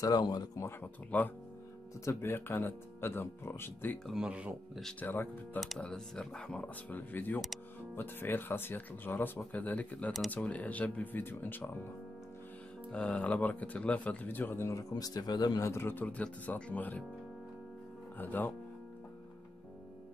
السلام عليكم ورحمة الله. متتبعي قناة أدم برو جدي المرجو الاشتراك بالضغط على الزر الأحمر أسفل الفيديو وتفعيل خاصية الجرس وكذلك لا تنسوا الإعجاب بالفيديو إن شاء الله. آه على بركة الله في هذا الفيديو غادي نوريكم استفادة من هذا الروتور ديال اتصالات المغرب. هذا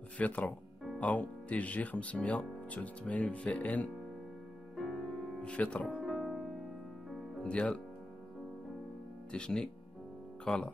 فيترو أو TG خمسمية وتسعود VN V trois ديال Technicolor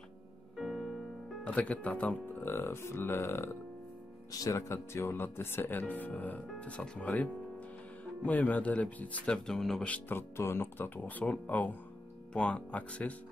هذا كتعطى آه، في الاشتراكات ديال DSL في اتصالات المغرب. المهم هذا إلا بديت تستافدوا منه باش تردوه نقطة وصول أو point access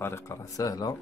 طريقة راه سهلة.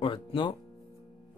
وعندنا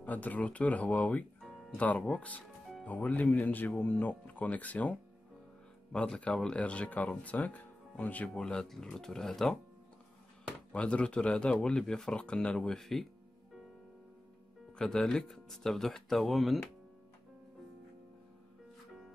هاد ال routeur Huawei Dar Box هو اللي من نجيبو منه ال connexion بهذا الكابل RJ 45 ونجيبو لهاد الروتور هذا. وهذا الروتور هذا هو اللي بيفرق لنا الويفي وكذلك تستافدو حتى هو من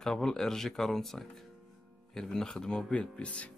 كابل RJ 45 غير بنا نخدمو بيه ال PC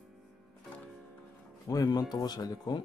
المهم ما نطولش عليكم.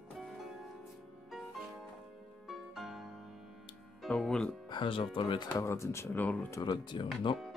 أول حاجة بطبيعة الحال غادي نشعلو الروتورات ديالنا.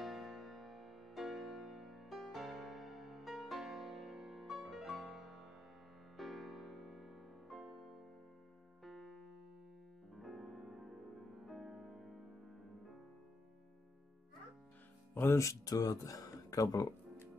غادي نشدو هاد كابل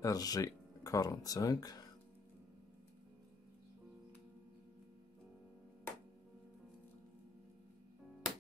RJ 45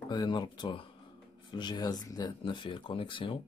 غادي نربطوه في الجهاز اللي عندنا فيه ال connexion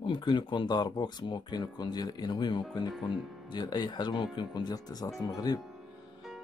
ممكن يكون Dar Box ممكن يكون ديال Inwi ممكن يكون ديال اي حاجة ممكن يكون ديال اتصالات المغرب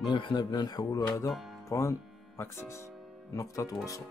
المهم حنا بنا نحولو هذا point access نقطه وصول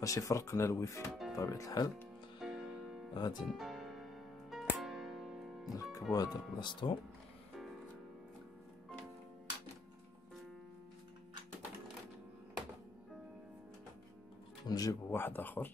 باش يفرق لنا الويفي بطبيعه الحال غادي نركبو هذا بلاصتو. ونجيبو واحد آخر.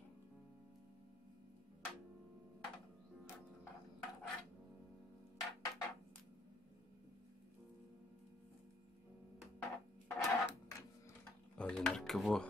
غادي نركبوه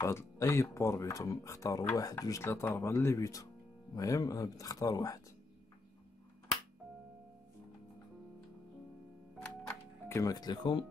فهاد أي بور بيتو اختاروا واحد جوج ثلاثة أربعة اللي بيتو. المهم نختار واحد. كما قلت لكم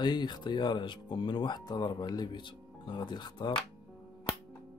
أي اختيار يعجبكم من واحد حتى لاربعة اللي بيتو أنا غادي نختار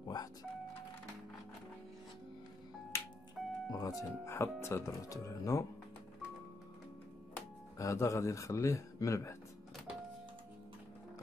واحد. وغادي نحط هاد الروتور هنا. هذا غادي نخليه من بعد.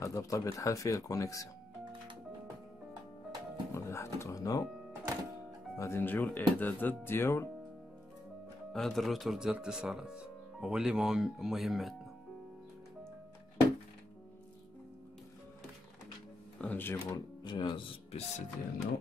هذا بطبيعة الحال فيه ال connexion. غادي نحطو هنا. غادي نجيو الإعدادات ديال هاد الروتور ديال الاتصالات. هو اللي مهم عندنا. نجيبو الجهاز PC ديالنا.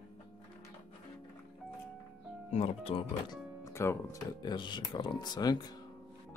نربطوه بهاد الكابل ديال RJ 45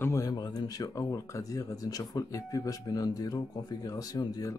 المهم غادي نمشيو أول قضية غادي نشوفو ال IP باش بينا نديرو configuration ديال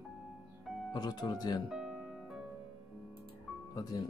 الروتور ديالنا. غادي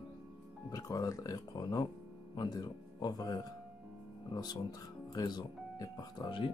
نبركو على هاد الإيقونة ونديرو ouvrir le centre réseau et partage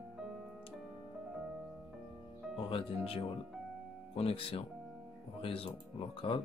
وغادي نجيو connexion réseau local.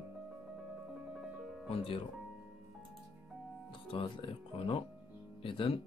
ونديرو نضغطو هاد الايقونة اذا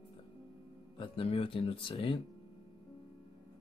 عندنا مية وتنين وتسعين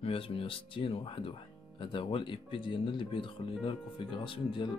مية وثمانية وستين واحد واحد. هذا هو ال IP ديالنا اللي بيدخل لينا ال configuration ديال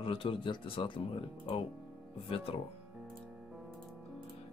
الروتور ديال اتصالات المغرب أو V3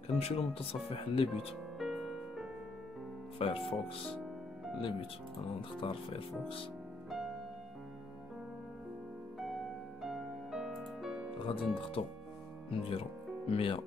كنمشيو للمتصفح اللي بيتو. Firefox اللي بيتو. أنا نختار Firefox غادي نضغطو نديرو مية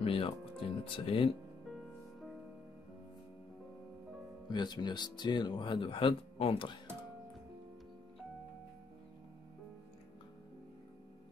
مية وثنين وتسعين مية وثمانية وستين واحد واحد entrée.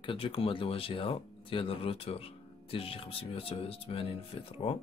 كتجيكم هاد الواجهة ديال الروتور تيجي خمسمية وثمانين في تروا.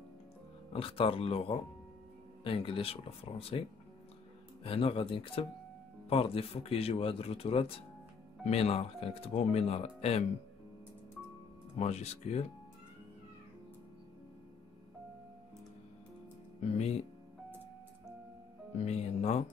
نختار اللغة إنجليش ولا فرونسي هنا غادي نكتب بار ديفو كيجيو هاد الروتورات مينار كنكتبو مينار ام ماجيسكول مي مينا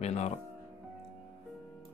menara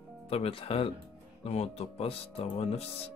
بطبيعة الحال ال mot de passe هو نفس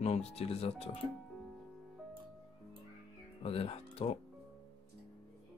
nom d'utilisateur غادي نحطو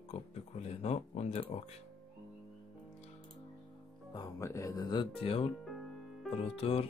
copier coller هنا وندير OK هما الاعدادات ديال routeur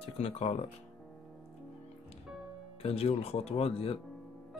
Technicolor. كنجيو للخطوه ديال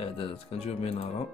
إعدادات. كنجيو menara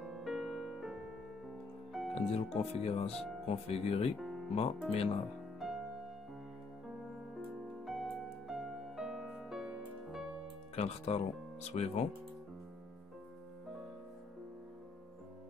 كنديرو configuration configurer ma menara كنختارو suivant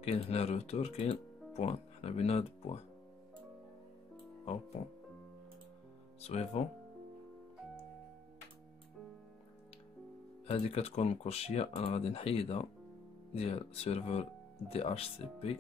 كاين هنا روتور كاين point حنا بينا هاد point أو point suivant هادي كتكون مكوشيه أنا غادي نحيدها ديال serveur DHCP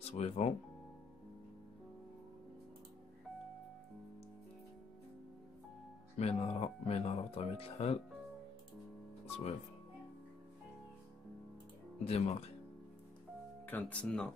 suivant menara menara بطبيعة الحال. suivant démarrer كنتسنى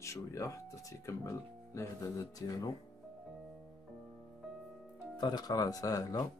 واحد شوية حتى تيكمل الاعدادات ديالو. الطريقة راه ساهلة.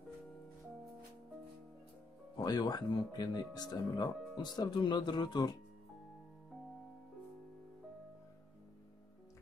وأي واحد ممكن يستعملها. ونستافدو من هذا الروتور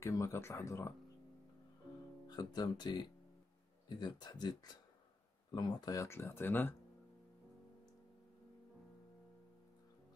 كما كتلاحظوا راه خدامتي يدير تحديد المعطيات اللي عطيناه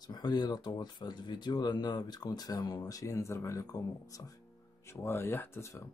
سمحوا لي الا طولت في هذا الفيديو لأن بدكم تفهموا. ماشي؟ نزرب عليكم وصافي. شوية حتى تفهموا.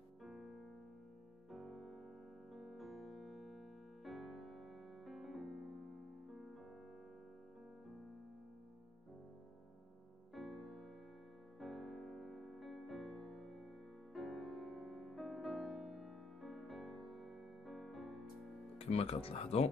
كما كتلاحظوا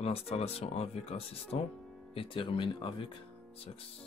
l'installation avec assistant est terminée avec succès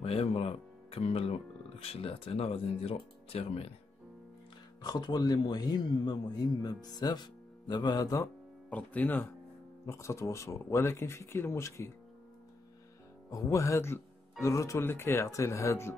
المهم راه كمل داكشي اللي عطينا غادي نديرو terminer الخطوة اللي مهمة مهمة بزاف دابا هذا رديناه نقطة وصول. ولكن في كاين المشكل هو هاد الروتور اللي كيعطي لهاد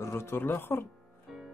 الروتور الآخر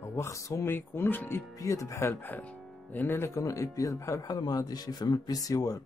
هو خصهم ما يكونوش ال IP يات بحال بحال. لأن إلا كانوا ال IP بحال بحال ما غاديش يفهم ال PC والو.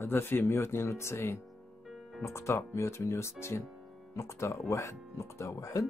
هذا فيه 192 نقطة 168 نقطة واحد نقطة واحد.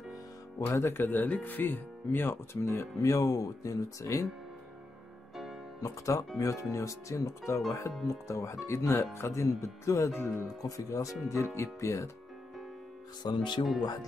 وهذا كذلك فيه 108 192 نقطة 168 نقطة واحد نقطة واحد. إذن غادي نبدلو هاد ال configuration ديال ال IP هذا خصنا نمشيو لواحد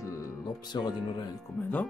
l'option غادي نوريها لكم هنا.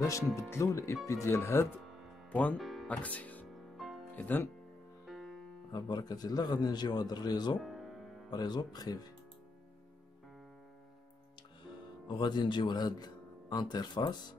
باش نبدلو ال IP ديال هاد point access. اذا بركة الله غادي نجيو هاد ال réseau. réseau privé وغادي نجيو لهاد interface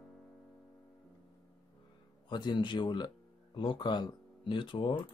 غادي نجيو local network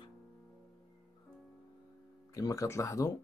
كما كتلاحظوا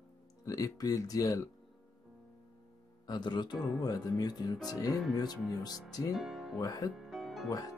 ال IP ديال هاد الروتور هو هذا 192 168 واحد واحد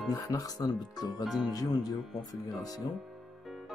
اذا حنا خصنا نبدلو غادي نجيو نديرو configuration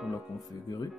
ولا configurer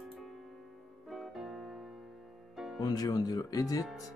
ونجيو نديرو edit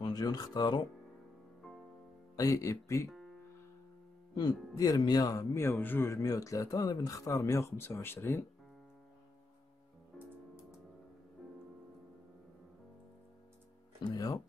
ونجيو نختارو IP. دير مية مية وجوج مية وثلاثة أنا بنختار مية وخمسة وعشرين. مية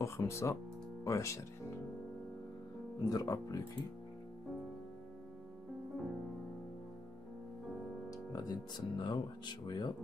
وخمسة وعشرين. ندير أبليكي. غادي نتسناو واحد شوية.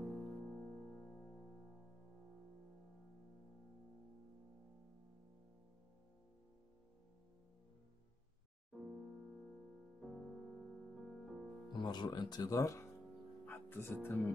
نمرجو الانتظار. حتى تتم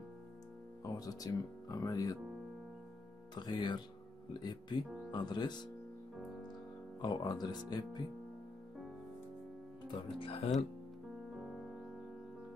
أو تتم عملية تغيير الاي بي أدريس أو أدريس اي بي بطبيعة الحال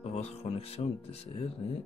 votre connexion DCR et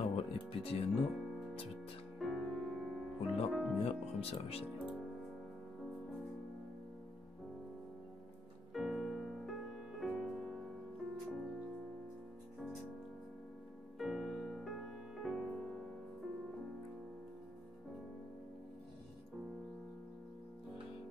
our IP ديالنا تبدل ولا 125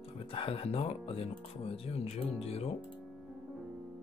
بطبيعة الحال هنا غادي نوقفو هادي ونجيو نديرو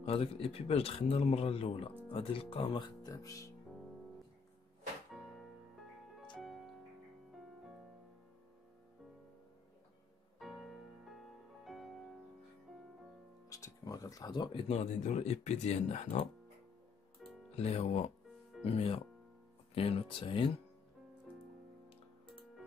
هذاك الايبي باش دخلنا المرة الأولى. غادي نلقاه ما خدامش. شتي كما كتلاحظوا اذا غادي نديرو الايبي ديالنا حنا اللي هو مية اثنين وتسعين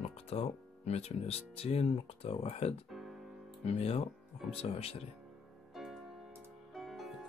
نقطة مية وستين نقطة واحد مية وخمسة وعشرين.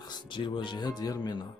خص تجي الواجهة ديال المنارة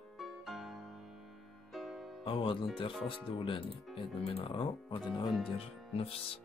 أو هاد ال interface الأولانية هاد المنارة غادي نعاود ندير نفس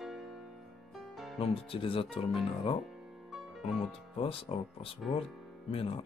nom d'utilisateur منارة ال mot de passe أو ال password منارة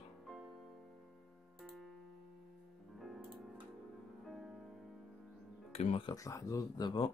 كما كتلاحظوا دابا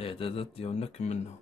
الإعدادات ديالنا كملنا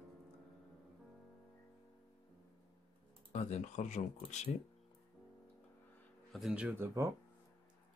غادي نخرجو من كلشي. غادي نجيو دابا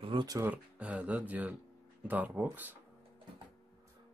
الروتور هذا ديال Dar Box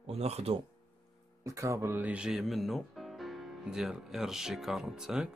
وناخدو الكابل اللي جاي منه ديال RJ 45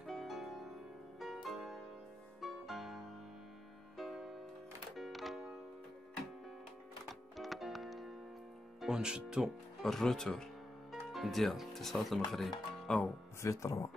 ونشدو الروتور ديال اتصالات المغرب أو V3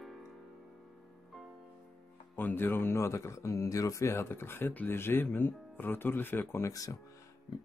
ونديرو منو هذاك نديرو فيه هذاك الخيط اللي جاي من الروتور اللي فيه connexion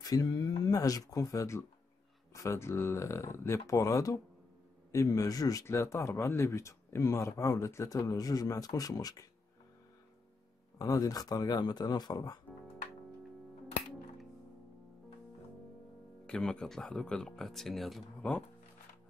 فين ما عجبكم في هاد في هاد les ports هادو إما جوج ثلاثة أربعة اللي بغيتو إما أربعة ولا ثلاثة ولا جوج ما عندكمش مشكل. أنا غادي نختار كاع مثلا في أربعة. كما كتلاحظوا كتبقى تيني هاد البولا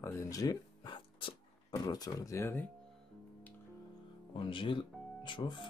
غادي نجي نحط الروتور ديالي ونجي نشوف.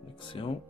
connexion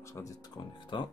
واش غادي تكونيكتا؟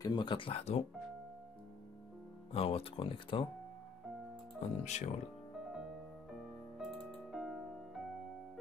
كما كتلاحظوا ها هو تكونيكتا. غنمشيو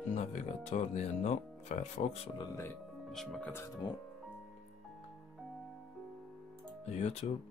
ال navigateur ديالنا Firefox ولا اللي باش ما كتخدمو. يوتيوب.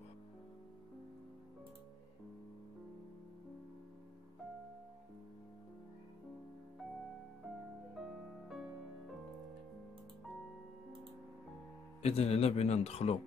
اذا الا بغينا ندخلو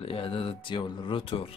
الاعدادات ديال الروتور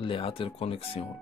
اللي عاطي ال connexion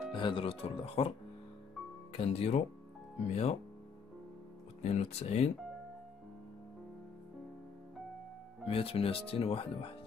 لهذا الروتور الآخر. كنديرو مية واثنين وتسعين مية تمنية وستين واحد واحد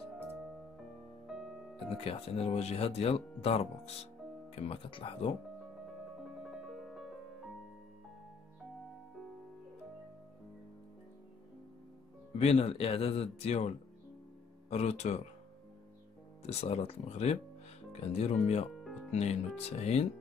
اذا كيعطينا الواجهه ديال Dar Box كما كتلاحظوا. بين الاعدادات ديال الروتور اتصالات المغرب كنديرو مية واثنين وتسعين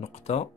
نقطة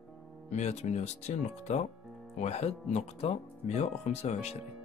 مية وثمانية وستين نقطة واحد نقطة مية وخمسة وعشرين.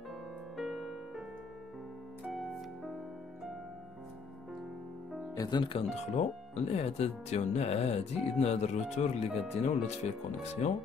اذا كندخلو الاعداد ديالنا عادي اذا هذا الروتور اللي قادينا ولات فيه connexion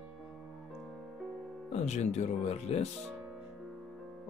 نجي نديرو wireless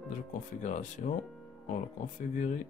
نديرو configuration ولا configurer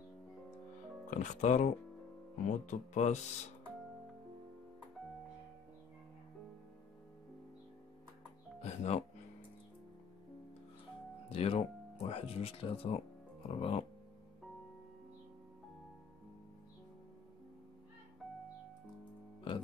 كنختارو mot de passe هنا. نديرو واحد جوج ثلاثة أربعة.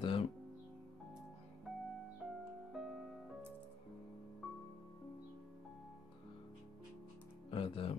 هذا. هذا.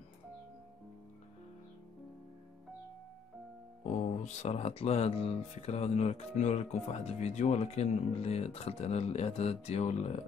وإن شاء الله هاد الفكرة غادي نوري لكم في واحد الفيديو ولكن ملي دخلت على الاعدادات ديال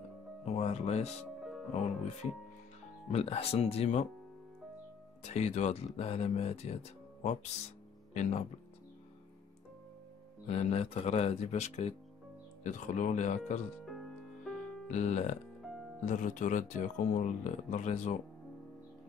ال wireless أو الويفي من الأحسن ديما تحيدوا هاد العلامة هادي هاد WPS enable. لأن ثغرة هادي باش كيدخلوا les hackers للروتورات ديالكم ولل réseau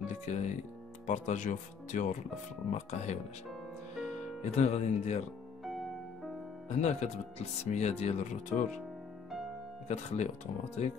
اللي كيبارطاجيو في الديور ولا في المقاهي ولا شي. اذا غادي ندير هنا كتبدل السمية ديال الروتور كتخليه automatique.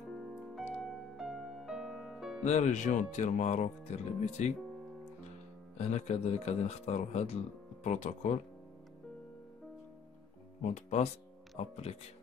la région دير Maroc دير ليبيتي هنا كذلك غادي نختارو هاد البروتوكول. mot de passe ابليك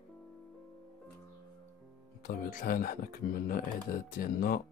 بطبيعة الحال حنا كملنا إعداد ديالنا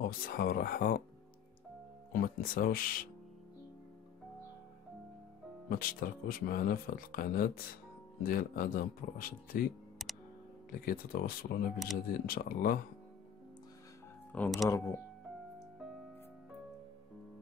وبصحة وراحة. وما تنساوش ما تشتركوش معنا في هذه القناة ديال آدم Pro HD لكي تتوصلون بالجديد إن شاء الله. ونجربوا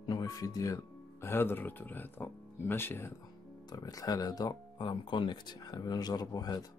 الوايفي ديال هذا الروتور هذا ماشي هذا. بطبيعة الحال هذا راه م connecté حابين نجربو هذا.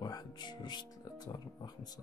واحد جوج ثلاثة أربعة خمسة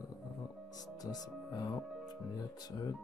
ستة سبعة ثمانية تسعود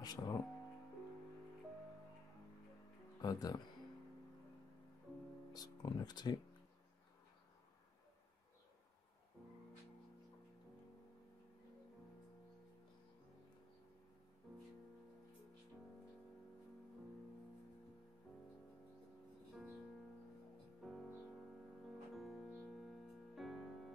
عشرة. هذا se connecter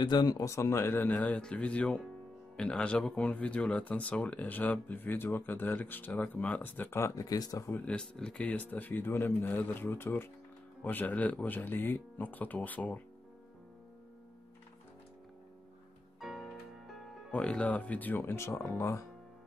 إذا وصلنا إلى نهاية الفيديو. إن أعجبكم الفيديو لا تنسوا الإعجاب بالفيديو وكذلك اشتراك مع الأصدقاء لكي يستفيدون من هذا الروتور وجعل وجعله نقطة وصول. وإلى فيديو إن شاء الله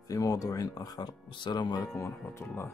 في موضوع آخر. والسلام عليكم ورحمة الله.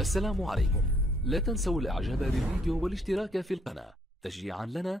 السلام عليكم. لا تنسوا الإعجاب بالفيديو والاشتراك في القناة. تشجيعا لنا